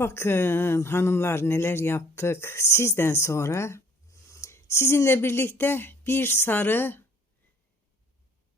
bakın hanımlar neler yaptık. Sizden sonra sizinle birlikte bir sarı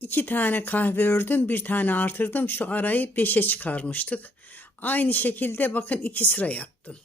iki tane kahve ördüm bir tane artırdım. Şu arayı beşe çıkarmıştık. Aynı şekilde bakın iki sıra yaptım.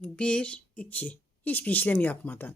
Bir, iki. Hiçbir işlem yapmadan.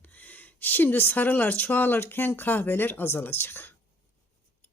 Şimdi sarılar çoğalırken kahveler azalacak.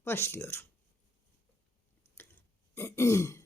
Başlıyorum.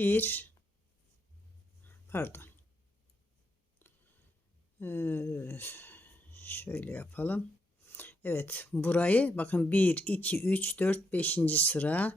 Bir, pardon. Ee, şöyle yapalım. Evet, burayı bakın 1, 2, 3, 4, 5. sıra.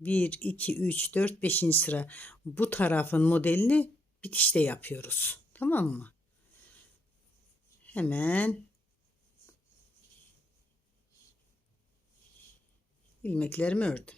1, 2, 3, 4, 5. sıra. Bu tarafın modelini bitişte yapıyoruz. Tamam mı? Hemen ilmeklerimi ördüm.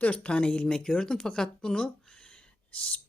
4 tane ilmek ördüm fakat bunu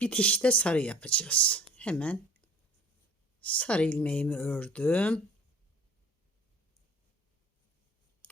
bitişte sarı yapacağız. Hemen sarı ilmeğimi ördüm.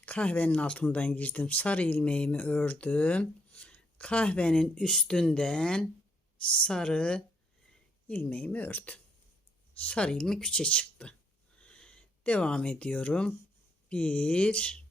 Kahvenin altından girdim. Sarı ilmeğimi ördüm. Kahvenin üstünden sarı ilmeğimi ördüm. Sarı ilmek üçe çıktı. Devam ediyorum. 1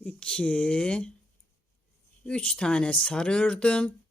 2 3 tane sarı ördüm.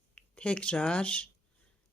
Tekrar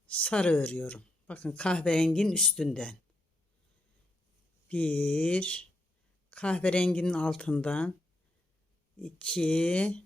sarı örüyorum. Bakın kahverenginin üstünden. 1 kahverenginin altından. 2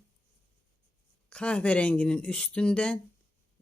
kahverenginin üstünden.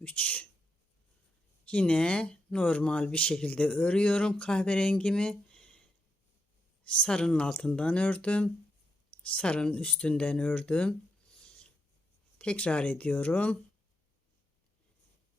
3 yine normal bir şekilde örüyorum kahverengimi. Sarının altından ördüm. Sarının üstünden ördüm. Tekrar ediyorum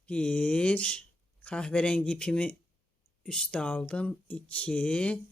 bir kahverengi ipimi üste aldım. 2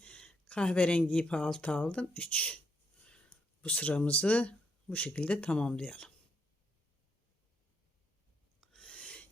kahverengi ipi alta aldım. 3 bu sıramızı bu şekilde tamamlayalım.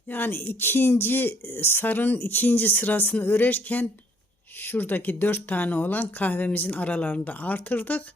Yani ikinci sarının ikinci sırasını örerken şuradaki dört tane olan kahvemizin aralarında artırdık.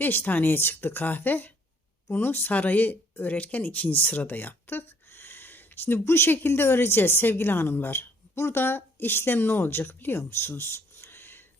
5 taneye çıktı kahve. Bunu sarayı örerken ikinci sırada yaptık şimdi bu şekilde öreceğiz sevgili hanımlar burada işlem ne olacak biliyor musunuz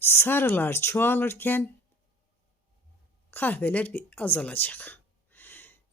sarılar çoğalırken kahveler bir azalacak.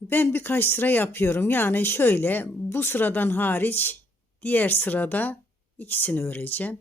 Ben birkaç sıra yapıyorum. Yani şöyle bu sıradan hariç diğer sırada ikisini öreceğim.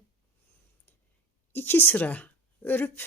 İki sıra örüp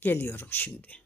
geliyorum şimdi.